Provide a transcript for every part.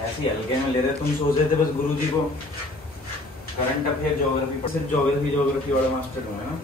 ऐसे ही हल्के में ले रहे, तुम सोच रहे थे बस गुरु जी को करंट अफेयर ज्योग्राफी सिर्फ़ ज्योग्राफी ज्योग्राफी वाला मास्टर हूँ ना।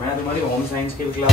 मैं तुम्हारी होम साइंस की क्लास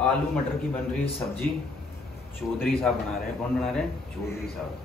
आलू मटर की बन रही सब्ज़ी, चौधरी साहब बना रहे हैं। कौन बना रहे हैं? चौधरी साहब।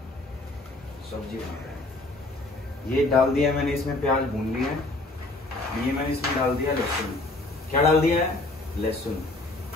सब्ज़ी बना रहे हैं। ये डाल दिया मैंने, इसमें प्याज भून लिया ये मैंने इसमें डाल दिया लहसुन। क्या डाल दिया है? लहसुन।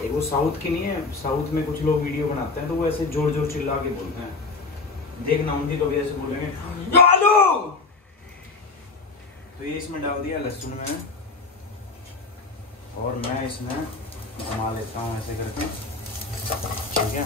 एक वो साउथ की नहीं है, साउथ में कुछ लोग वीडियो बनाते हैं तो वो ऐसे ज़ोर ज़ोर चिल्ला के बोलते हैं। देखना उनकी तो भी ऐसे बोलेंगे तो ये इसमें डाल दिया लहसुन में। और मैं इसमें घुमा लेता हूँ, ऐसे करके। ठीक है?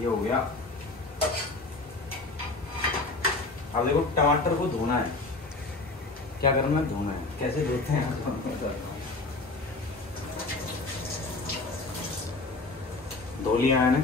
ये हो गया। अब देखो, टमाटर को धोना है। क्या करना है धोना है। कैसे धोते हैं धो लिया है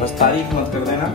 बस तारीफ़ मत कर देना।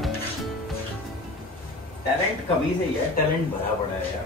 टैलेंट कभी से ही है, टैलेंट भरा पड़ा है यार।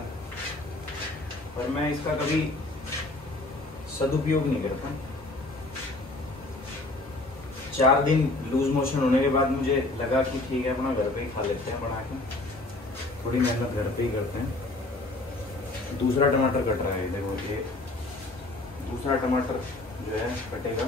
पर मैं इसका कभी सदुपयोग नहीं करता। चार दिन लूज मोशन होने के बाद मुझे लगा कि ठीक है, अपना घर पे ही खा लेते हैं बना के। थोड़ी मेहनत घर पे ही करते हैं। दूसरा टमाटर कट रहा है, देखो ये। दूसरा टमाटर जो है, कटेगा।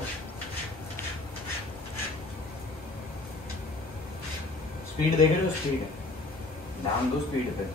स्पीड देख रहे हो? स्पीड ध्यान दो स्पीड पे।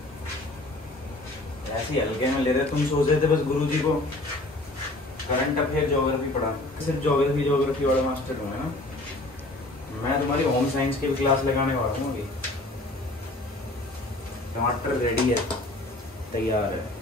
ऐसे हल्के में ले रहे, तुम सोच रहे थे बस गुरु जी को करंट अफेयर जोग्राफी पढ़ा। सिर्फ़ ज्योग्राफी ज्योग्राफी वाला मास्टर हूँ ना। मैं तुम्हारी होम साइंस की भी क्लास लगाने वाला हूँ अभी। टमाटर रेडी है। तैयार है।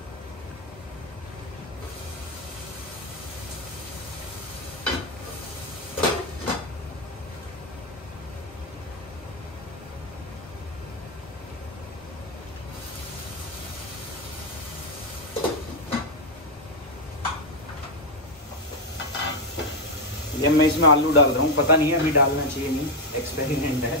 ये मैं इसमें आलू डाल रहा हूँ, पता नहीं है अभी डालना चाहिए नहीं एक्सपेरिमेंट है।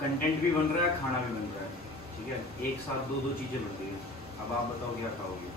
कंटेंट भी बन रहा है, खाना भी बन रहा है, ठीक है? एक साथ दो दो चीज़ें बन रही है। अब आप बताओ क्या खाओगे?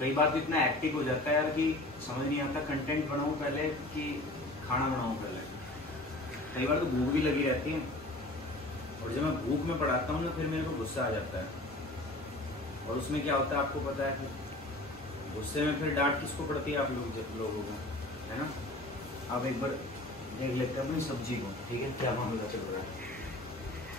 कई बार तो इतना एक्टिव हो जाता है यार कि समझ नहीं आता कंटेंट बनाऊँ पहले कि खाना बनाऊँ पहले। कई बार तो भूख भी लगी रहती है। और जब मैं भूख में पढ़ाता हूँ ना, फिर मेरे को गुस्सा आ जाता है। और उसमें क्या होता है आपको पता है कि गुस्से में फिर डांट किसको पड़ती है आप लोग जब लोगों को, है ना? आप एक बार देख लेते हैं अपनी सब्ज़ी को, ठीक है? क्या मामला चल रहा है?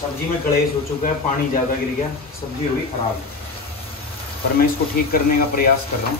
सब्ज़ी में कड़ाई हो चुका है, पानी ज़्यादा गिर गया, सब्ज़ी हो गई खराब। पर मैं इसको ठीक करने का प्रयास कर रहा हूँ।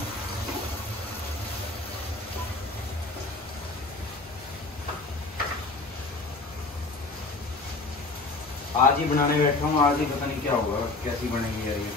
आज ही बनाने बैठा हूँ, आज ही पता नहीं क्या होगा, कैसी बनेगी यार ये।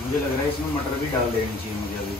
मुझे लग रहा है इसमें मटर भी डाल देनी चाहिए मुझे अभी।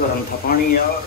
गर्म था पानी, यार।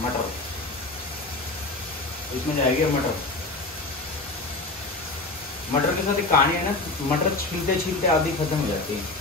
मटर। इसमें जाएगी मटर। मटर के साथ एक कहानी है ना, मटर छीलते छीलते आधी खत्म हो जाती है।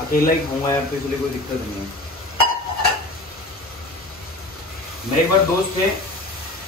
अकेला ही खाऊँगा यार इसलिए कोई दिक्कत नहीं है। मेरे एक बार दोस्त थे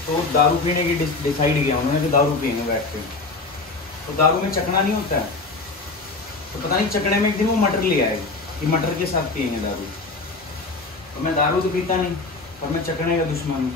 तो दारू पीने की डिसाइड किया। उन्होंने कि दारू पियेंगे बैठ के। तो दारू में चकना नहीं होता है। तो पता नहीं चकने में एक दिन वो मटर ले आए, कि मटर के साथ पियेंगे दारू। तो मैं दारू तो पीता नहीं, पर मैं चकने का दुश्मन हूँ।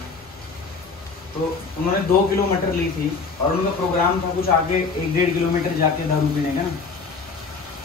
तो उन्होंने दो किलो मटर ली थी, और उनका प्रोग्राम था कुछ आगे एक डेढ़ किलोमीटर जाके दारू पीने का ना।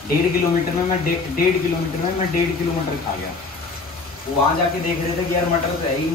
डेढ़ किलोमीटर में मैं डेढ़ किलोमीटर में मैं डेढ़ किलोमीटर खा गया। वो वहाँ जाके देख रहे थे कि यार मटर तो है ही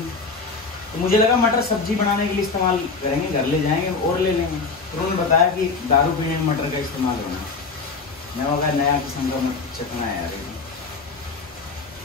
तो मुझे लगा मटर सब्ज़ी बनाने के लिए इस्तेमाल करेंगे, घर ले जाएँगे और ले लेंगे। तो उन्होंने बताया कि दारू पीने में मटर का इस्तेमाल होना मैं होगा नया किस्म का मटर चखना है यार।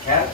खैर,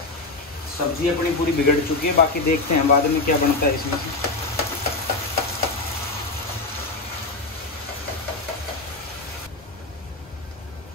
सब्ज़ी अपनी पूरी बिगड़ चुकी है, बाकी देखते हैं बाद में क्या बनता है इसमें से।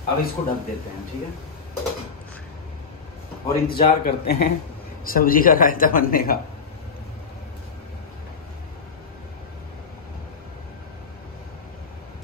अब इसको ढक देते हैं ठीक है? और इंतज़ार करते हैं सब्ज़ी का रायता बनने का।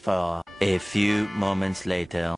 For a few moments later.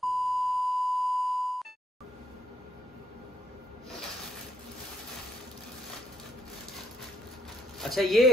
अच्छा ये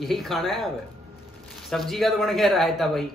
यही खाना है अब? सब्ज़ी का तो बन गया रायता भाई।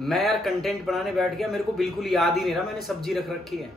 मैं यार कंटेंट बनाने बैठ गया, मेरे को बिल्कुल याद ही नहीं रहा, मैंने सब्ज़ी रख रखी है।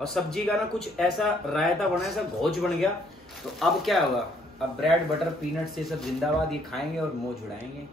और सब्ज़ी का ना कुछ ऐसा रायता बना, ऐसा घोज बन गया। तो अब क्या होगा? अब ब्रेड बटर पीनट से सब जिंदाबाद ये खाएँगे और मोह जुड़ाएँगे